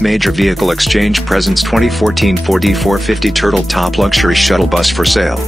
Major Vehicle Exchange presents 2014 Ford E450 Turtle Top Luxury Shuttle Bus for sale.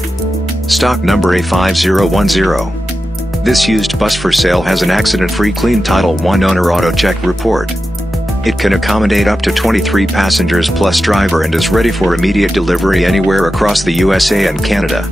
Stock number A5010. This used bus for sale has an accident-free clean Title I owner auto check report. It can accommodate up to 23 passengers plus driver and is ready for immediate delivery anywhere across the USA and Canada.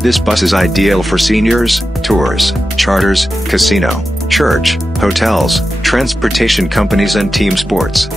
This bus is ideal for seniors, tours, charters, casino, church, hotels, transportation companies and team sports.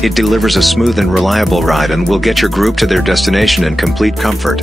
It delivers a smooth and reliable ride and will get your group to their destination in complete comfort.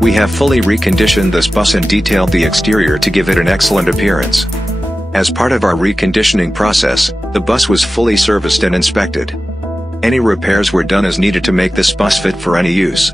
We have fully reconditioned this bus and detailed the exterior to give it an excellent appearance. As part of our reconditioning process, the bus was fully serviced and inspected. Any repairs were done as needed to make this bus fit for any use.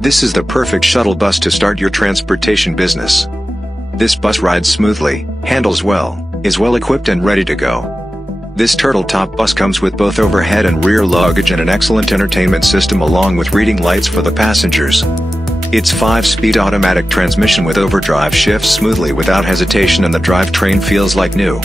This is the perfect shuttle bus to start your transportation business. This bus rides smoothly, handles well, is well equipped and ready to go. This turtle top bus comes with both overhead and rear luggage and an excellent entertainment system along with reading lights for the passengers. Its 5-speed automatic transmission with overdrive shifts smoothly without hesitation and the drivetrain feels like new.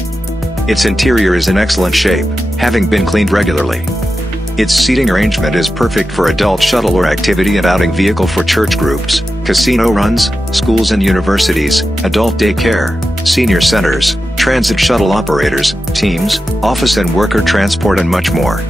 Its interior is in excellent shape, having been cleaned regularly. Its seating arrangement is perfect for adult shuttle or activity and outing vehicle for church groups, casino runs, schools and universities, adult daycare, senior centers, transit shuttle operators, teams, office and worker transport and much more.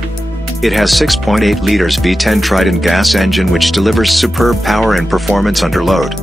It has 6.8 liters V10 Triton gas engine which delivers superb power and performance under load.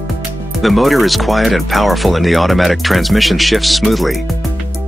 The motor is quiet and powerful and the automatic transmission shifts smoothly.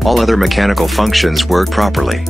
All other mechanical functions work properly.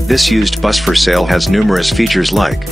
This used bus for sale has numerous features like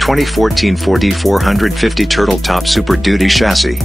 2014 Ford E450 Turtle Top Super Duty chassis,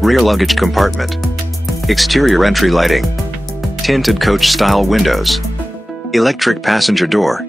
rear luggage compartment, exterior entry lighting, tinted coach-style windows, electric passenger door,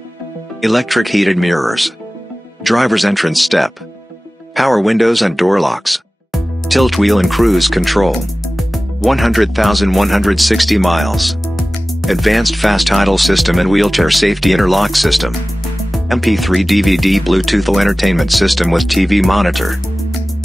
electric heated mirrors, driver's entrance step, power windows and door locks, tilt wheel and cruise control, 100,160 miles, advanced fast idle system and wheelchair safety interlock system, MP3 DVD Bluetooth entertainment system with TV monitor,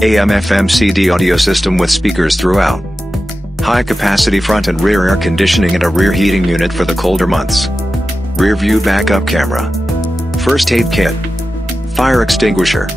AM FM CD audio system with speakers throughout, high-capacity front and rear air conditioning and a rear heating unit for the colder months. Rear view backup camera. First aid kit. Fire extinguisher.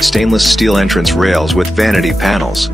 Stainless steel entrance rails with vanity panels.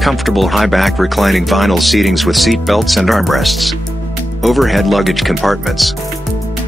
Comfortable high-back reclining vinyl seatings with seat belts and armrests. Overhead luggage compartments.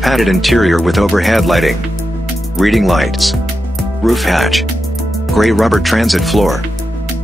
Padded interior with overhead lighting. Reading lights. Roof hatch. Gray rubber transit floor.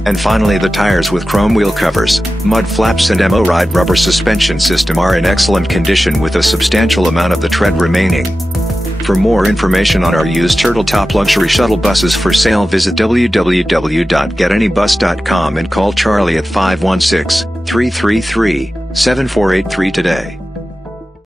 And finally the tires with chrome wheel covers, mud flaps and MOR/ryde rubber suspension system are in excellent condition with a substantial amount of the tread remaining. For more information on our used Turtle Top luxury shuttle buses for sale visit www.getanybus.com and call Charlie at 516-333-7483 today.